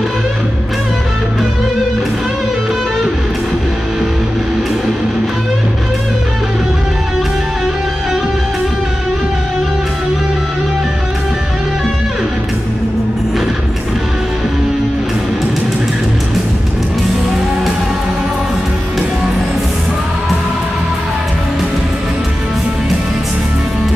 Música